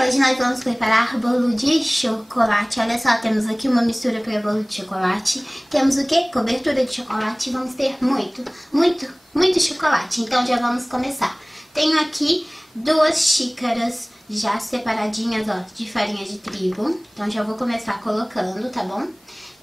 Hoje nós vamos preparar bolo de chocolate. Olha só, temos aqui uma mistura para bolo de chocolate. Temos o que? Cobertura de chocolate. Vamos ter muito, muito, muito chocolate. Então já vamos começar. Tenho aqui duas xícaras já separadinhas, ó, de farinha de trigo. Então já vou começar colocando, tá bom?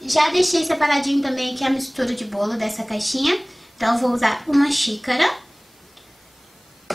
Já deixei separadinho também aqui a mistura de bolo dessa caixinha. Então vou usar uma xícara.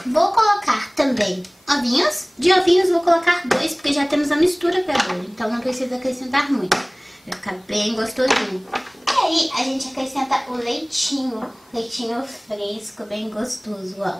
Vou colocar também ovinhos. De ovinhos vou colocar dois, porque já temos a mistura para bolo. Então não precisa acrescentar muito. Vai ficar bem gostosinho. E aí a gente acrescenta o leitinho. Leitinho fresco, bem gostoso, ó.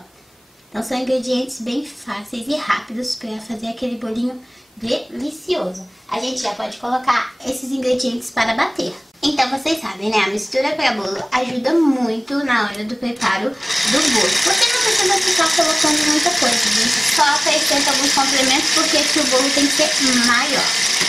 Então são ingredientes bem fáceis e rápidos para fazer aquele bolinho delicioso. A gente já pode colocar esses ingredientes para bater. Então vocês sabem, né? A mistura para bolo ajuda muito na hora do preparo do bolo. Porque não precisa ficar colocando muita coisa, gente. Só acrescenta alguns complementos porque aqui o bolo tem que ser maior.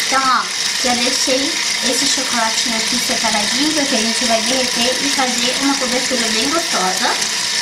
Então, ó, já deixei esse chocolatinho aqui separadinho, porque a gente vai derreter e fazer uma cobertura bem gostosa.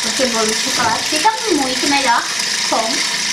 Porque bolo de chocolate fica muito melhor com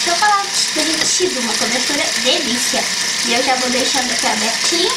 chocolate derretido, uma cobertura delícia. E eu já vou deixando aqui abertinho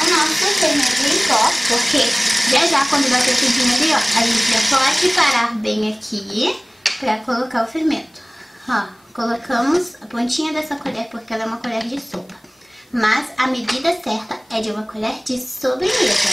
o nosso fermento em pó, porque já já quando bater tudinho ali, ó, a gente já pode parar bem aqui pra colocar o fermento. Ó, colocamos a pontinha dessa colher, porque ela é uma colher de sopa. Mas a medida certa é de uma colher de sobremesa.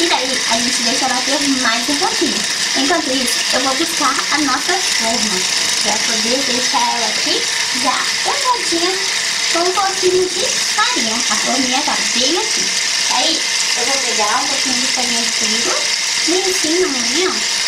E daí a gente deixa bater mais um pouquinho. Enquanto isso, eu vou buscar a nossa forma. Pra poder deixar ela aqui já unadinha com um pouquinho de farinha. A forminha tá bem aqui. Aí eu vou pegar um pouquinho de farinha de trigo, bem assim na mãozinha, ó.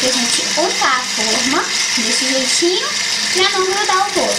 Pra gente untar a forma desse jeitinho o bolo.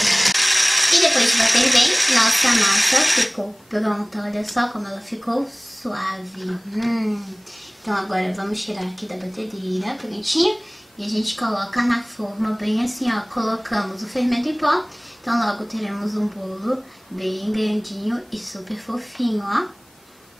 E depois de bater bem, nossa massa ficou pronta. Olha só como ela ficou suave. Hum. Então agora vamos tirar aqui da batedeira, prontinho. E a gente coloca na forma bem assim, ó. Colocamos o fermento em pó. Então logo teremos um bolo bem grandinho e super fofinho, ó.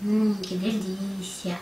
Hum, que delícia.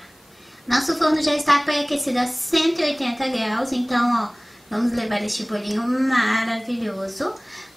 Nosso forno já está pré-aquecido a 180 graus, então, ó, vamos levar este bolinho maravilhoso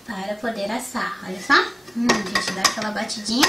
para poder assar. Olha só. Hum, a gente dá aquela batidinha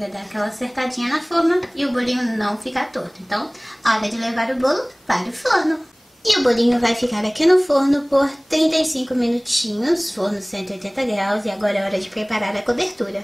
Pra dar aquela acertadinha na forma e o bolinho não ficar torto. Então, hora de levar o bolo para o forno. E o bolinho vai ficar aqui no forno por 35 minutinhos, forno 180 graus, e agora é hora de preparar a cobertura.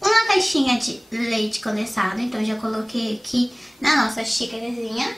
Uma caixinha de leite condensado, então já coloquei aqui na nossa xícarazinha.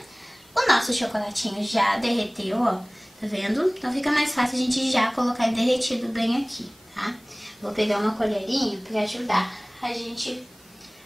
O nosso chocolatinho já derreteu, ó, tá vendo? Então fica mais fácil a gente já colocar derretido bem aqui, tá? Vou pegar uma colherinha pra ajudar a gente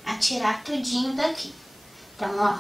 a tirar tudinho daqui. Então, ó,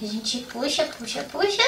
a gente puxa, puxa, puxa.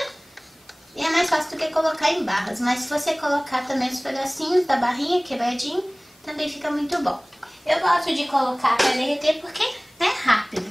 E é mais fácil do que colocar em barras. Mas se você colocar também os pedacinhos da barrinha quebradinho, também fica muito bom. Eu gosto de colocar para derreter porque é rápido.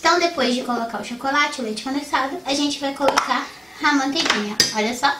Então, depois de colocar o chocolate, o leite condensado, a gente vai colocar a manteiguinha. Olha só,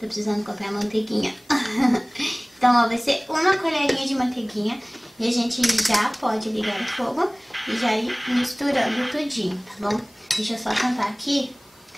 tô precisando comprar manteiguinha. então, ó, vai ser uma colherinha de manteiguinha. E a gente já pode ligar o fogo e já ir misturando tudinho, tá bom? Deixa eu só tampar aqui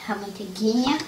a manteiguinha.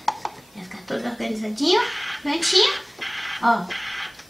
Vai ficar tudo organizadinho, prontinho. Ó,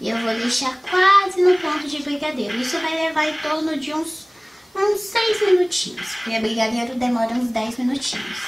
e eu vou deixar quase no ponto de brigadeiro. Isso vai levar em torno de uns, uns 6 minutinhos. Porque a brigadeiro demora uns 10 minutinhos.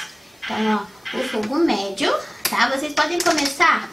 Então, ó, o fogo médio, tá? Vocês podem começar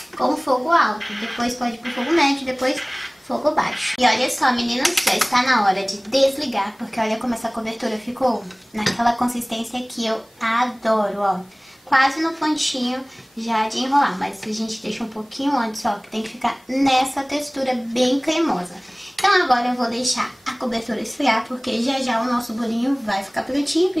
com fogo alto. Depois pode pro fogo médio, depois fogo baixo. E olha só, meninas, já está na hora de desligar, porque olha como essa cobertura ficou naquela consistência que eu adoro, ó. Quase no pontinho já de enrolar, mas a gente deixa um pouquinho antes, ó, que tem que ficar nessa textura bem cremosa. Então agora eu vou deixar cobertura esfriar, porque já já o nosso bolinho vai ficar prontinho pra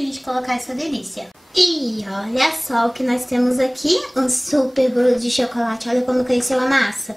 gente colocar essa delícia. E olha só o que nós temos aqui, um super bolo de chocolate, olha como cresceu a massa.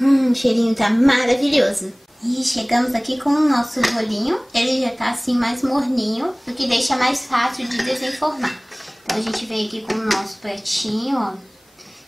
Hum, o cheirinho tá maravilhoso. E chegamos aqui com o nosso bolinho. Ele já tá assim mais morninho, o que deixa mais fácil de desenformar. Então a gente vem aqui com o nosso pratinho, ó.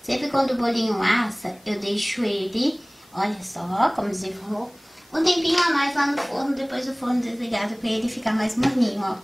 Sempre quando o bolinho assa, eu deixo ele, olha só como desenformou, um tempinho a mais lá no forno, depois do forno desligado, pra ele ficar mais morninho, ó.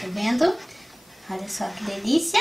Tá vendo? Olha só que delícia.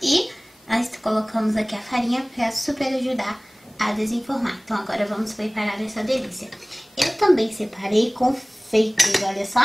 E nós colocamos aqui a farinha pra super ajudar a desenformar. Então agora vamos preparar essa delícia. Eu também separei confeitos, olha só,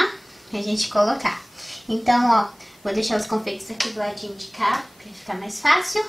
pra gente colocar. Então, ó, vou deixar os confeitos aqui do ladinho de cá, pra ficar mais fácil.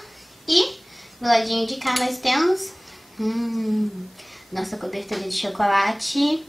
E do ladinho de cá nós temos hum, nossa cobertura de chocolate.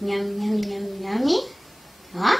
Nham, nham, nham, nham. Ó,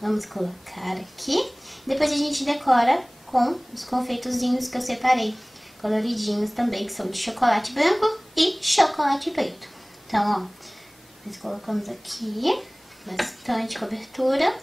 vamos colocar aqui. Depois a gente decora com os confeitozinhos que eu separei. Coloridinhos também, que são de chocolate branco e chocolate preto. Então, ó, nós colocamos aqui bastante cobertura,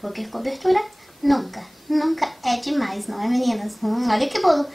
porque cobertura nunca, nunca é demais, não é meninas? Hum, olha que bolo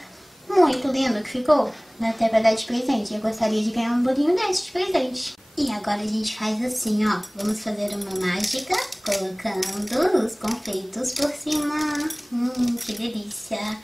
muito lindo que ficou. Dá até pra dar de presente. Eu gostaria de ganhar um bolinho desse de presente. E agora a gente faz assim, ó. Vamos fazer uma mágica colocando os confeitos por cima. Hum, que delícia.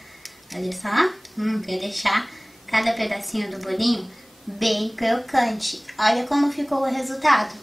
Olha só. Hum, pra deixar cada pedacinho do bolinho bem crocante. Olha como ficou o resultado.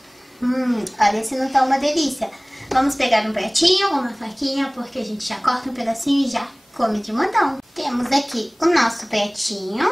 Hum, olha se não tá uma delícia. Vamos pegar um pratinho, uma faquinha, porque a gente já corta um pedacinho e já come de montão. Temos aqui o nosso pratinho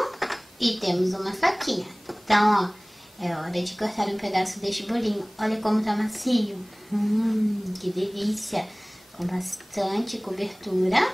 e temos uma faquinha. Então, ó, é hora de cortar um pedaço deste bolinho. Olha como tá macio. Hum, que delícia. Com bastante cobertura.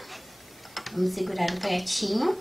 Vamos segurar o pratinho.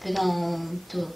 Pronto.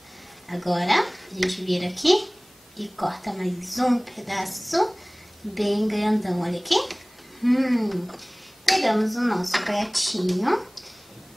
Agora, a gente vira aqui e corta mais um pedaço bem grandão. Olha aqui. Hum. Pegamos o nosso pratinho.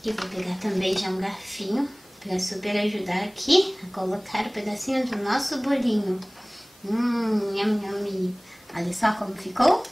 E vou pegar também já um garfinho para super ajudar aqui a colocar o pedacinho do nosso bolinho. Hum, nham, nham. Olha só como ficou.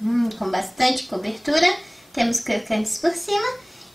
Hum, com bastante cobertura. Temos crocantes por cima.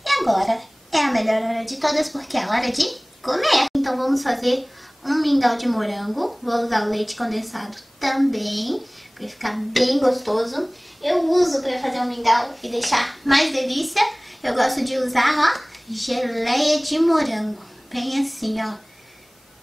E agora é a melhor hora de todas porque é a hora de comer. Então vamos fazer um mingau de morango. Vou usar o leite condensado também, para ficar bem gostoso. Eu uso para fazer um mingau e deixar mais delícia. Eu gosto de usar, ó, geleia de morango. Bem assim, ó.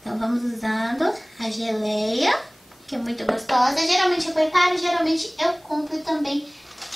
Então vamos usando a geleia, que é muito gostosa. Geralmente eu preparo, geralmente eu compro também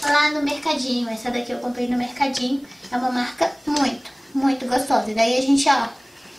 lá no mercadinho. Essa daqui eu comprei no mercadinho. É uma marca muito, muito gostosa. E daí a gente, ó,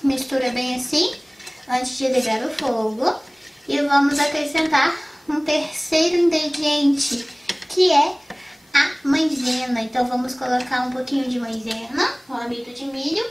mistura bem assim, antes de ligar o fogo. E vamos acrescentar um terceiro ingrediente, que é a maisena. Então vamos colocar um pouquinho de maisena, o amido de milho,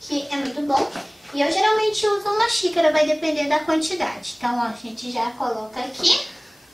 que é muito bom. E eu geralmente uso uma xícara, vai depender da quantidade. Então, ó, a gente já coloca aqui.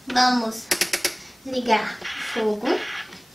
Vamos ligar o fogo.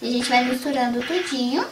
E a gente vai misturando tudinho.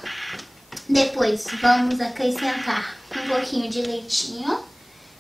Depois, vamos acrescentar um pouquinho de leitinho.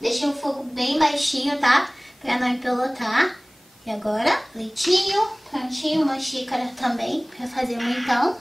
Deixei o fogo bem baixinho, tá? Pra não empelotar. E agora, leitinho, prontinho, uma xícara também pra fazer um então.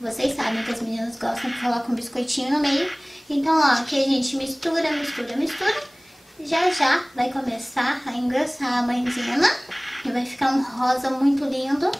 Vocês sabem que as meninas gostam que coloque um biscoitinho no meio. Então, ó, aqui a gente mistura, mistura, mistura. Já já vai começar a engrossar a maisena. E vai ficar um rosa muito lindo.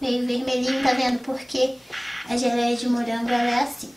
Meio vermelhinho, tá vendo? Porque a geleia de morango é assim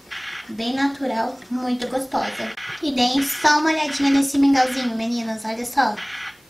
bem natural, muito gostosa. E deem só uma olhadinha nesse mingauzinho, meninas, olha só.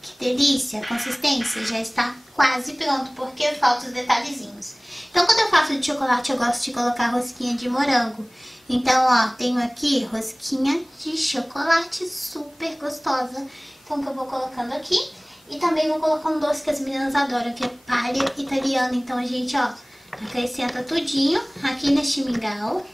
Que delícia, a consistência já está quase pronto, porque faltam os detalhezinhos. Então, quando eu faço de chocolate, eu gosto de colocar rosquinha de morango. Então, ó, tenho aqui rosquinha de chocolate super gostosa. Então, que eu vou colocando aqui. E também vou colocar um doce que as meninas adoram, que é palha italiana. Então, a gente, ó, acrescenta tudinho aqui neste mingau.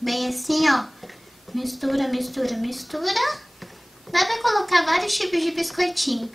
Bem assim, ó. Mistura, mistura, mistura. Dá pra colocar vários tipos de biscoitinho.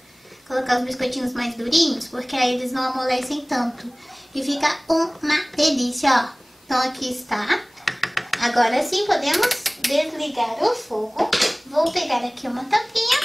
Colocar os biscoitinhos mais durinhos, porque aí eles não amolecem tanto. E fica uma delícia, ó. Então aqui está. Agora sim podemos desligar o fogo. Vou pegar aqui uma tampinha,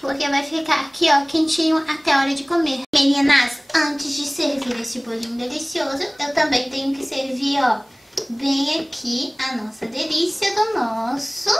porque vai ficar aqui, ó, quentinho até a hora de comer. Meninas, antes de servir esse bolinho delicioso, eu também tenho que servir, ó, bem aqui a nossa delícia do nosso,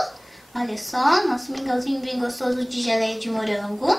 olha só, nosso mingauzinho bem gostoso de geleia de morango.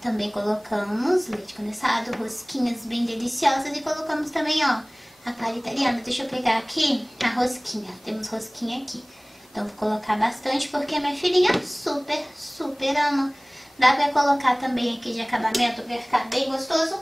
Também colocamos leite condensado, rosquinhas bem deliciosas e colocamos também, ó, a palha italiana. Deixa eu pegar aqui a rosquinha, temos rosquinha aqui. Então vou colocar bastante porque minha filhinha super, super ama. Dá pra colocar também aqui de acabamento pra ficar bem gostoso.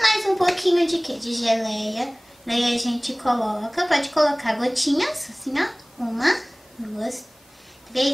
Mais um pouquinho de quê? De geleia Daí a gente coloca, pode colocar gotinhas, assim, ó. Uma, duas,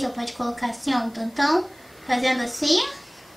ou pode colocar assim, ó, um tantão, fazendo assim.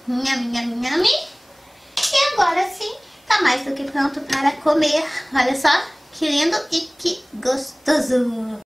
Nham, nham, nham. E agora sim, tá mais do que pronto para comer. Olha só, que lindo e que gostoso.